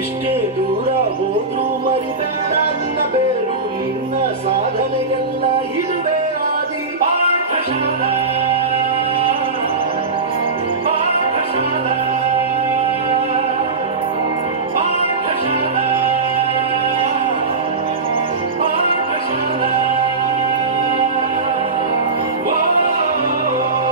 ಇಷ್ಟೇ ದೂರವು